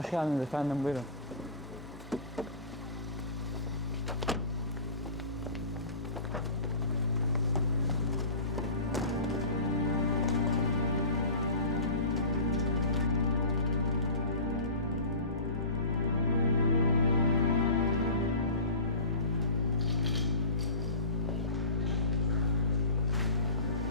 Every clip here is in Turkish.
Hoş geldiniz efendim buyurun.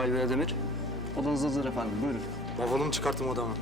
Bay Demir, odanız hazır efendim. Buyurun. Bavulumu çıkarttım odama.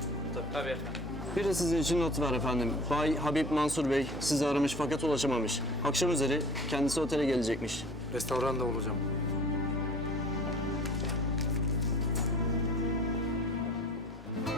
Bir de sizin için not var efendim. Bay Habib Mansur Bey sizi aramış fakat ulaşamamış. Akşam üzeri kendisi otele gelecekmiş. Restoranda olacağım.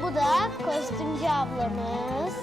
Bu da kostümcü ablamız.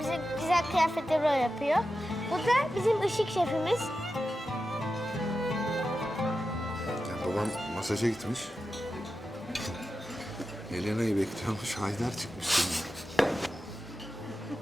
Bize güzel kıyafetleri o yapıyor. Bu da bizim ışık şefimiz. Masaja gitmiş. Elena'yı bekliyormuş. Haydar çıkmış.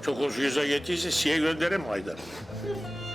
Çok hoşunuza gittiyse size gönderim Haydar.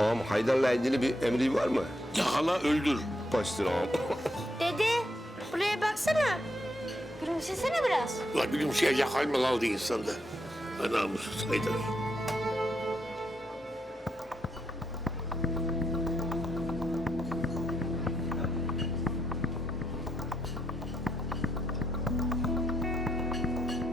Ağam Haydar'la ilgili bir emri var mı? Yakala öldür. Baştır ağam. Dede buraya baksana. Gülümsesene biraz. La gülümseyecek hal mi kaldı insanda? Namussuz Haydar.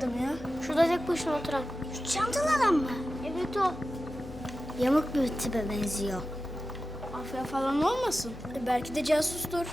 Adam ya? Şurada tek başına oturan. Şu çantalı adam mı? Evet o. Yamuk bir tipe benziyor. Afya falan olmasın? E, belki de casustur.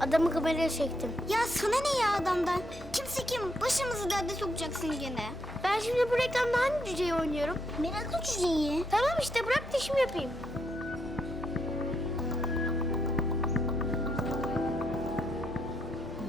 Adamı kameraya çektim. Ya sana ne ya adamdan? Kimse kim? Başımızı derde sokacaksın gene. Ben şimdi bu reklamda hangi cüceyi oynuyorum? Meraklı cüceyi. Tamam işte bırak da işimi yapayım.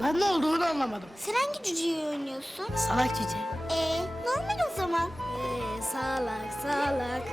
Ben ne olduğunu anlamadım. Sen hangi cüceyi oynuyorsun? Salak cici. Ee, normal o zaman. Ee, salak salak.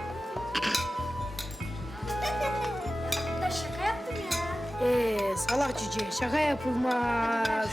şaka yaptım ya. Ee, salak cici. Şaka yapılmaz.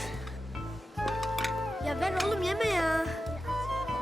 Ya ben oğlum yeme ya.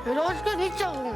Öyle hoşgör hiç yapılmaz.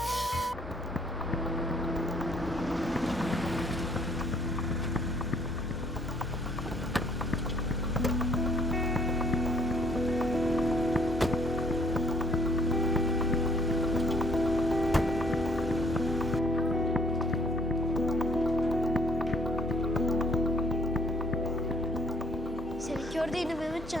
Seninki oradaydı Mehmetcan.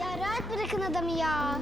Ya rahat bırakın adamı ya.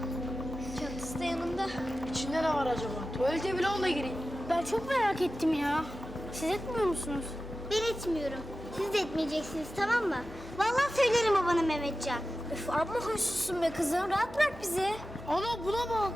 Çantası da yanında. İçinde ne var acaba? Tuvalete bile onunla gireyim. Ben çok merak ettim ya. Siz etmiyor musunuz? Ben etmiyorum. Siz de etmeyeceksiniz tamam mı? Vallahi söylerim babana Mehmetcan. Öf amma hoşsuzsun be kızım. Rahat bırak bizi. Ana buna bak.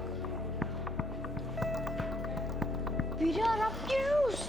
Biri Arap, biri Rus.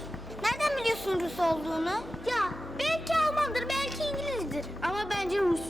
Nereden biliyorsun Rus olduğunu? Ya belki Almandır, belki İngilizdir. Ama bence Rus.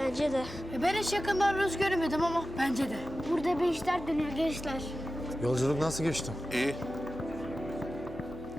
Bence de. E, ben hiç yakından Rus göremedim ama bence de. Burada bir işler dönüyor gençler. Yolculuk nasıl geçti? İyi.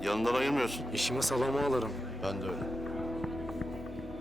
Yanından ayırmıyorsun. İşimi salama alırım. Ben de öyle.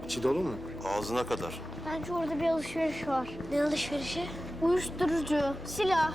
İçi dolu mu? Ağzına kadar. Bence orada bir alışveriş var. Ne alışverişi? Uyuşturucu, silah.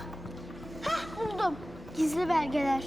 Hah buldum. Gizli belgeler.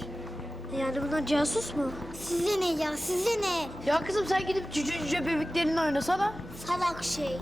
Yani bunlar casus mu? Size ne ya size ne? Ya kızım sen gidip cüce cüce bebeklerinle oynasana. Salak şey.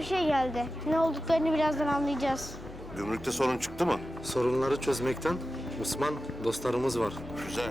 Bir şey geldi. Ne olduklarını birazdan anlayacağız. Gümrükte sorun çıktı mı? Sorunları çözmekten Osman dostlarımız var. Güzel.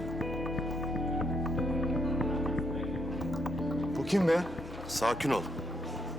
Bu kim be? Sakin ol.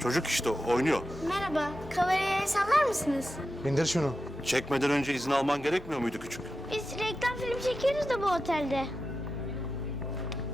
Çocuk işte oynuyor. Merhaba, kameraya sallar mısınız? Bindir şunu. Çekmeden önce izin alman gerekmiyor muydu küçük? Biz reklam film çekiyoruz da bu otelde.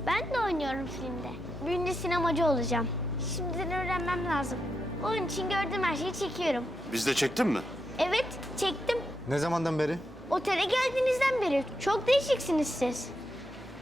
Ben de oynuyorum filmde. Büyünce sinemacı olacağım. Şimdiden öğrenmem lazım. Onun için gördüğüm her şeyi çekiyorum. Biz de çektin mi? Evet, çektim. Ne zamandan beri? Otele geldiğinizden beri çok değişiksiniz siz.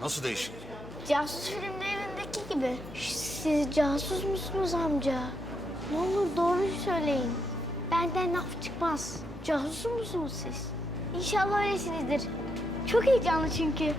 Nasıl değişik? Casus filmlerindeki gibi. Siz casus musunuz amca? Ne olur doğruyu söyleyin. Benden laf çıkmaz. Casus musunuz siz? İnşallah öylesinizdir. Çok heyecanlı çünkü.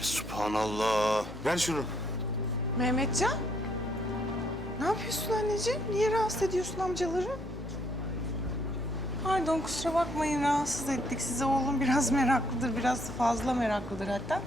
Subhanallah. Ver şunu. Mehmetcan? Ne yapıyorsun anneciğim? Niye rahatsız ediyorsun amcaları? Pardon kusura bakmayın rahatsız ettik sizi. Oğlum biraz meraklıdır, biraz fazla meraklıdır hatta.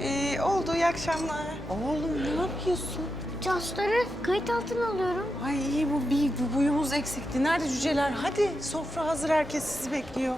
Ee, oldu iyi akşamlar. Oğlum ne yapıyorsun? Casusları kayıt altına alıyorum. Ay iyi bu bir bu buyumuz eksikti. Nerede cüceler? Hadi sofra hazır herkes sizi bekliyor.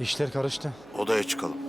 İşler karıştı. Odaya çıkalım.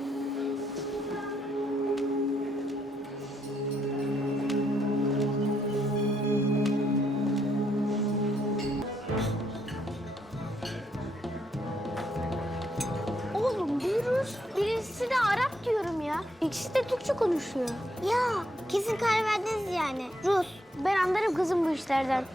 İkisi de Türkçe konuşuyor. Ya kesin karar verdiniz yani. Rus, ben anlarım kızım bu işlerden.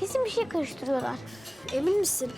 Kesin bir şey karıştırıyorlar. Emin misin?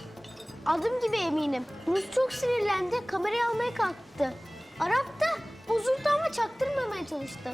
Adım gibi eminim. Rus çok sinirlendi, kamerayı almaya kalktı. Arap da bozuldu ama çaktırmamaya çalıştı.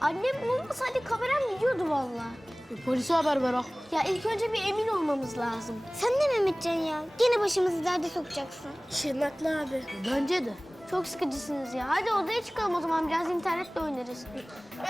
Annem olmasaydı kameram gidiyordu vallahi. polise haber ver ah. Ya ilk önce bir emin olmamız lazım. Sen de Mehmetcan ya. Gene başımızı derde sokacaksın. Şırnaklı abi. Bence de. Çok sıkıcısınız ya. Hadi odaya çıkalım o zaman. Biraz internetle oynarız.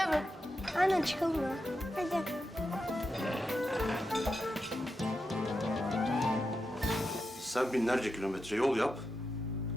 Evet. Aynen çıkalım ya. Hadi. Sen binlerce kilometre yol yap.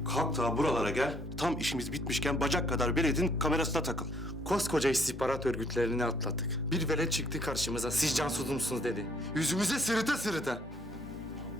Kalk ta buralara gel. Tam işimiz bitmişken bacak kadar beledin kamerasına takıl. Koskoca istihbarat örgütlerini atlattık. Bir velet çıktı karşımıza. Siz cansuzumsunuz dedi. Yüzümüze sırıta sırıta.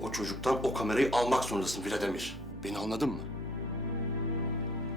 O çocuktan o kamerayı almak zorundasın Vladimir. Beni anladın mı?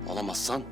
Alamazsan...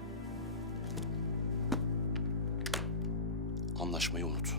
Anlaşmayı unut.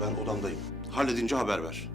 Ben odamdayım. Halledince haber ver.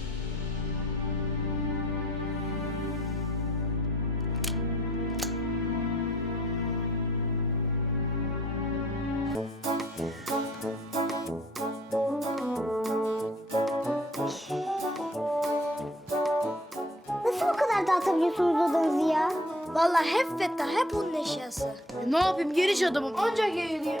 Vallahi hep feta, hep onun eşyası. E, ne yapayım geniş adamım ancak geliyor.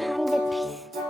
Hem de pis.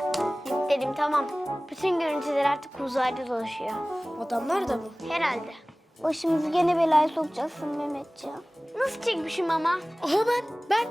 Dedim tamam. Bütün görüntüler artık uzayda dolaşıyor. Adamlar da mı? Herhalde. Başımızı gene belaya sokacaksın Mehmetcan. Nasıl çekmişim ama? Aha ben, ben.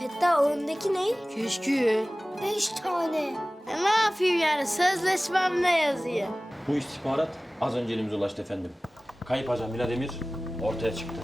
Fetta önündeki ne? Keşke. Beş tane. E, ne yapayım yani sözleşmem ne yazıyor? Bu istihbarat az önce elimize ulaştı efendim. Kayıp ajan Vladimir ortaya çıktı.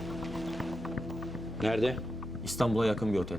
Nerede? İstanbul'a yakın bir otel.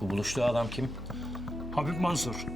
Bu buluştuğu adam kim? Habib Mansur,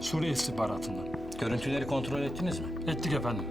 Suriye istihbaratından. Görüntüleri kontrol ettiniz mi? Ettik efendim.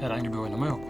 Herhangi bir oynama yok.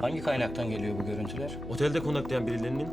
Hangi kaynaktan geliyor bu görüntüler? Otelde konaklayan birilerinin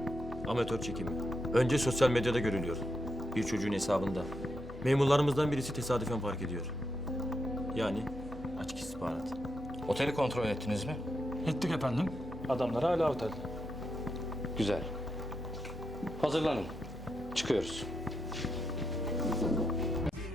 amatör çekimi. Önce sosyal medyada görülüyor. Bir çocuğun hesabında. Memurlarımızdan birisi tesadüfen fark ediyor. Yani açık istihbarat. Oteli kontrol ettiniz mi? Ettik efendim. Adamlar hala otelde. Güzel. Hazırlanın. Çıkıyoruz.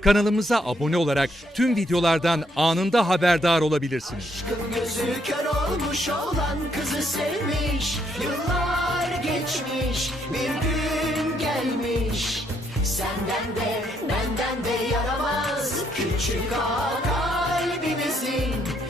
Kanalımıza abone olarak tüm videolardan anında haberdar olabilirsiniz. Gözü kör olmuş olan kızı sevmiş Yıllar geçmiş bir gün gelmiş Senden de benden de yaramaz küçük ağa